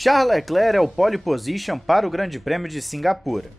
Charles Leclerc é o pole position para o Grande Prêmio de Singapura.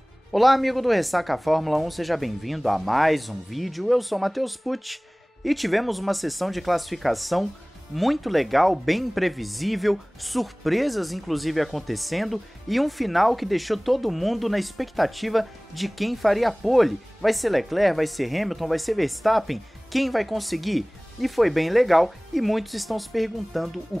Olá, amigo do Ressaca Fórmula 1, seja bem-vindo a mais um vídeo. Eu sou Matheus Pucci e tivemos uma sessão de classificação muito legal, bem imprevisível, surpresas inclusive acontecendo e um final que deixou todo mundo na expectativa de quem faria pole. Vai ser Leclerc, vai ser Hamilton, vai ser Verstappen? Quem vai conseguir? E foi bem legal e muitos estão se perguntando o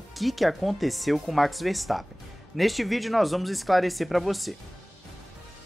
que, que aconteceu com Max Verstappen. Neste vídeo nós vamos esclarecer para você.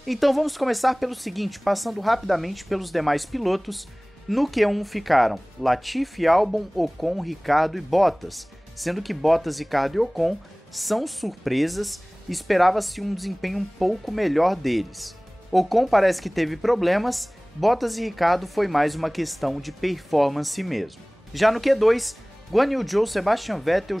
Então vamos começar pelo seguinte, passando rapidamente pelos demais pilotos. No Q1 ficaram Latifi, Albon, Ocon, Ricardo e Bottas, sendo que Bottas, Ricardo e Ocon são surpresas, esperava-se um desempenho um pouco melhor deles. Ocon parece que teve problemas, Bottas e Ricardo foi mais uma questão de performance mesmo. Já no Q2, Guan Yu Zhou, Sebastian Vettel,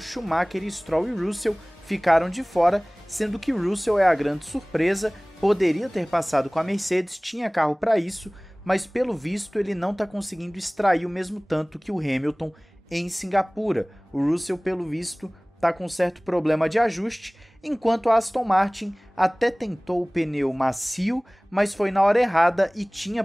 Schumacher, Stroll e Russell ficaram de fora, sendo que Russell é a grande surpresa, poderia ter passado com a Mercedes, tinha carro para isso, mas pelo visto ele não está conseguindo extrair o mesmo tanto que o Hamilton em Singapura. O Russell, pelo visto, está com certo problema de ajuste, enquanto a Aston Martin até tentou o pneu macio, mas foi na hora errada e tinha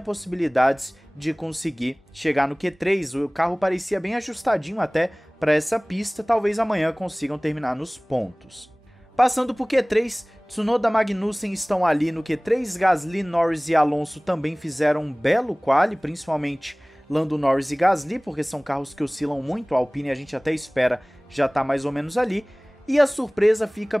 possibilidades de conseguir chegar no Q3. O carro parecia bem ajustadinho até para essa pista, talvez amanhã consigam terminar nos pontos. Passando para o Q3, Tsunoda Magnussen estão ali no Q3, Gasly, Norris e Alonso também fizeram um belo quali, principalmente Lando Norris e Gasly, porque são carros que oscilam muito, a Alpine a gente até espera já tá mais ou menos ali, e a surpresa fica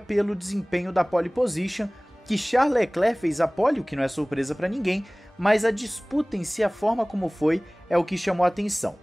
pelo desempenho da pole position, que Charles Leclerc fez a pole, o que não é surpresa para ninguém, mas a disputa em si, a forma como foi, é o que chamou a atenção.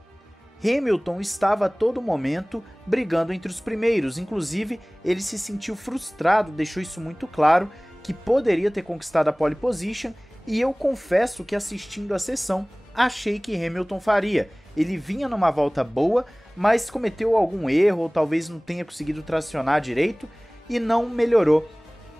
Hamilton estava a todo momento brigando entre os primeiros, inclusive ele se sentiu frustrado, deixou isso muito claro, que poderia ter conquistado a pole position, e eu confesso que assistindo a sessão, achei que Hamilton faria. Ele vinha numa volta boa, mas cometeu algum erro, ou talvez não tenha conseguido tracionar direito, e não melhorou,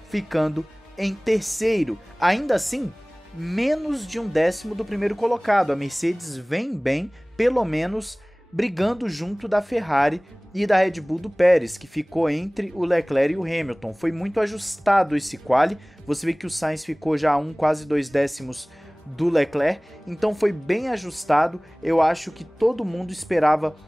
ficando em terceiro. Ainda assim, menos de um décimo do primeiro colocado. A Mercedes vem bem, pelo menos brigando junto da Ferrari e da Red Bull do Pérez, que ficou entre o Leclerc e o Hamilton. Foi muito ajustado esse quali. Você vê que o Sainz ficou já a um quase dois décimos do Leclerc, então foi bem ajustado. Eu acho que todo mundo esperava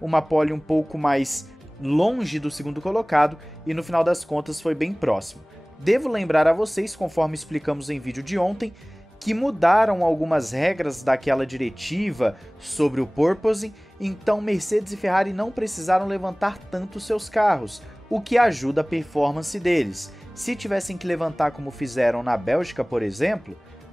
uma pole um pouco mais longe do segundo colocado e no final das contas foi bem próximo. Devo lembrar a vocês, conforme explicamos em vídeo de ontem, que mudaram algumas regras daquela diretiva sobre o porpoising, então Mercedes e Ferrari não precisaram levantar tanto seus carros, o que ajuda a performance deles. Se tivessem que levantar como fizeram na Bélgica, por exemplo,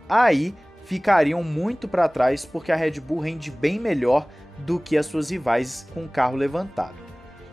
aí ficariam muito para trás porque a Red Bull rende bem melhor do que as suas rivais com o carro levantado.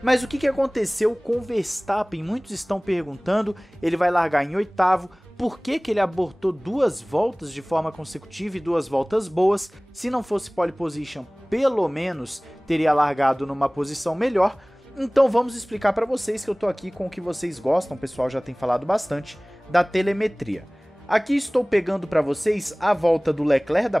Mas o que, aconteceu com Verstappen? Muitos estão perguntando. Ele vai largar em oitavo, por que, que ele abortou duas voltas de forma consecutiva e duas voltas boas. Se não fosse pole position, pelo menos teria largado numa posição melhor. Então vamos explicar para vocês que eu tô aqui com o que vocês gostam, o pessoal já tem falado bastante da telemetria. Aqui estou pegando para vocês a volta do Leclerc da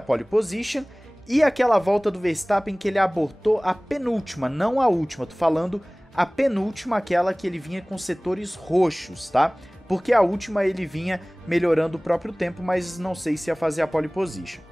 pole position e aquela volta do Verstappen que ele abortou a penúltima, não a última, tô falando a penúltima, aquela que ele vinha com setores roxos, tá? porque a última ele vinha melhorando o próprio tempo, mas não sei se ia fazer a pole position.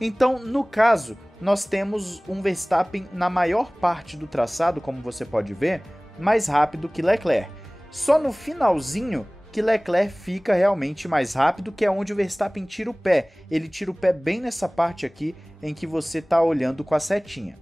Então, no caso, nós temos um Verstappen na maior parte do traçado, como você pode ver, mais rápido que Leclerc. Só no finalzinho que Leclerc fica realmente mais rápido, que é onde o Verstappen tira o pé. Ele tira o pé bem nessa parte aqui em que você está olhando com a setinha.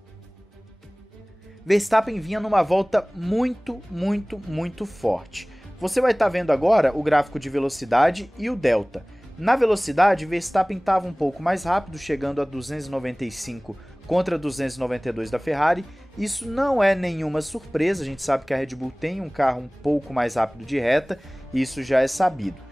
Verstappen vinha numa volta muito, muito, muito forte. Você vai estar tá vendo agora o gráfico de velocidade e o delta. Na velocidade, Verstappen estava um pouco mais rápido, chegando a 295 contra 292 da Ferrari. Isso não é nenhuma surpresa, a gente sabe que a Red Bull tem um carro um pouco mais rápido de reta, isso já é sabido.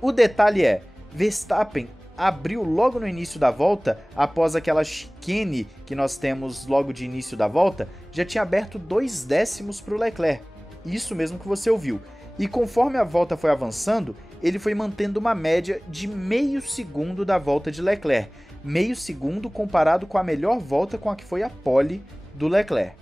O detalhe é, Verstappen abriu logo no início da volta, após aquela chicane que nós temos logo de início da volta, já tinha aberto dois décimos para o Leclerc. Isso mesmo que você ouviu. E conforme a volta foi avançando, ele foi mantendo uma média de meio segundo da volta de Leclerc, meio segundo comparado com a melhor volta com a que foi a pole do Leclerc.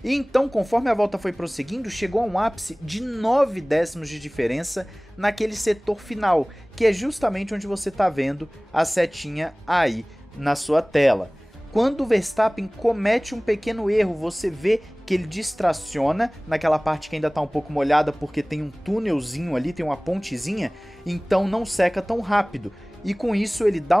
E então, conforme a volta foi prosseguindo, chegou a um ápice de 9 décimos de diferença naquele setor final, que é justamente onde você está vendo a setinha aí na sua tela. Quando o Verstappen comete um pequeno erro, você vê que ele distraciona naquela parte que ainda está um pouco molhada porque tem um túnelzinho ali, tem uma pontezinha, então não seca tão rápido. E com isso ele dá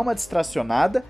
uma distracionada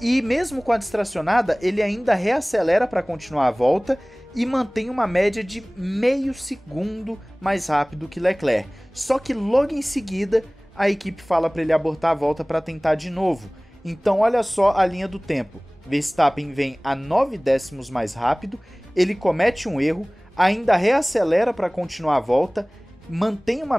e mesmo com a distracionada, ele ainda reacelera para continuar a volta e mantém uma média de meio segundo mais rápido que Leclerc. Só que logo em seguida, a equipe fala para ele abortar a volta para tentar de novo. Então olha só a linha do tempo. Verstappen vem a 9 décimos mais rápido, ele comete um erro, ainda reacelera para continuar a volta, mantém uma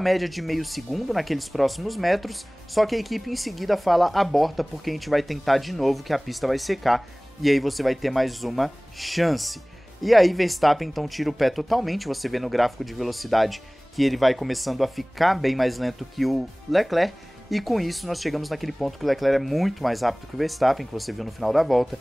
média de meio segundo naqueles próximos metros, só que a equipe em seguida fala aborta porque a gente vai tentar de novo que a pista vai secar e aí você vai ter mais uma chance. E aí Verstappen então tira o pé totalmente, você vê no gráfico de velocidade que ele vai começando a ficar bem mais lento que o Leclerc, e com isso nós chegamos naquele ponto que o Leclerc é muito mais rápido que o Verstappen, que você viu no final da volta,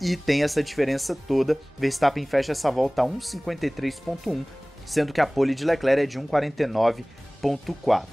e tem essa diferença toda. Verstappen fecha essa volta a 1,53.1, sendo que a pole de Leclerc é de 1,49.4.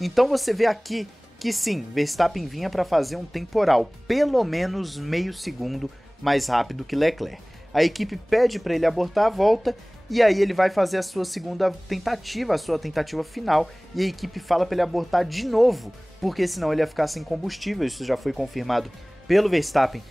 Então você vê aqui que sim, Verstappen vinha para fazer um temporal pelo menos meio segundo mais rápido que Leclerc. A equipe pede para ele abortar a volta e aí ele vai fazer a sua segunda tentativa, a sua tentativa final, e a equipe fala para ele abortar de novo, porque senão ele ia ficar sem combustível. Isso já foi confirmado pelo Verstappen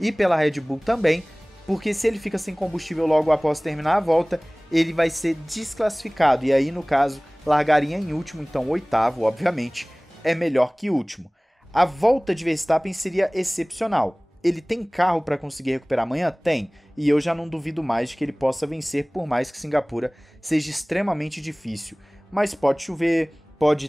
e pela Red Bull também, porque se ele fica sem combustível logo após terminar a volta, ele vai ser desclassificado. E aí, no caso, largaria em último, então oitavo, obviamente, é melhor que último. A volta de Verstappen seria excepcional. Ele tem carro para conseguir recuperar amanhã? Tem. E eu já não duvido mais de que ele possa vencer, por mais que Singapura seja extremamente difícil. Mas pode chover, pode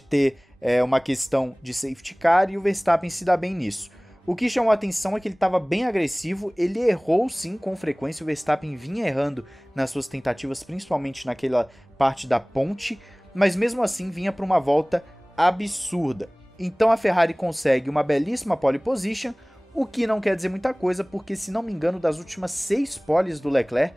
ter é, uma questão de safety car e o Verstappen se dá bem nisso. O que chamou a atenção é que ele estava bem agressivo, ele errou sim com frequência, o Verstappen vinha errando nas suas tentativas, principalmente naquela parte da ponte, mas mesmo assim vinha para uma volta absurda. Então a Ferrari consegue uma belíssima pole position, o que não quer dizer muita coisa, porque se não me engano, das últimas seis poles do Leclerc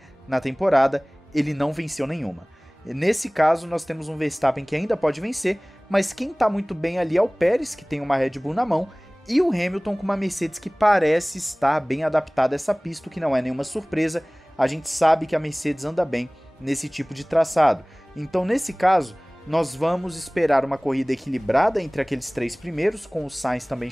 na temporada, ele não venceu nenhuma. Nesse caso, nós temos um Verstappen que ainda pode vencer, mas quem está muito bem ali é o Pérez, que tem uma Red Bull na mão, e o Hamilton com uma Mercedes que parece estar bem adaptada a essa pista, o que não é nenhuma surpresa. A gente sabe que a Mercedes anda bem nesse tipo de traçado. Então, nesse caso, nós vamos esperar uma corrida equilibrada entre aqueles três primeiros, com o Sainz também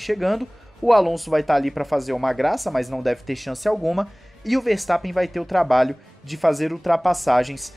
chegando. O Alonso vai estar ali para fazer uma graça, mas não deve ter chance alguma. E o Verstappen vai ter o trabalho de fazer ultrapassagens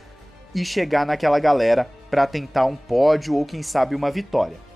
e chegar naquela galera para tentar um pódio ou quem sabe uma vitória.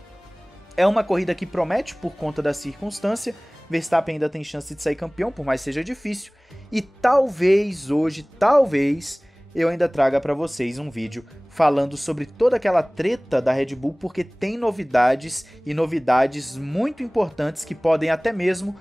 É uma corrida que promete por conta da circunstância. Verstappen ainda tem chance de sair campeão, por mais seja difícil. E talvez hoje, talvez, eu ainda traga para vocês um vídeo falando sobre toda aquela treta da Red Bull, porque tem novidades e novidades muito importantes que podem até mesmo,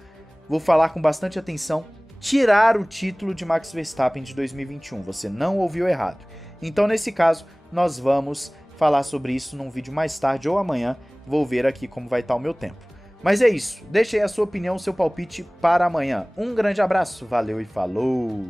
vou falar com bastante atenção, tirar o título de Max Verstappen de 2021. Você não ouviu errado. Então, nesse caso, nós vamos falar sobre isso num vídeo mais tarde ou amanhã. Vou ver aqui como vai estar o meu tempo. Mas é isso. Deixe aí a sua opinião, seu palpite para amanhã. Um grande abraço, valeu e falou!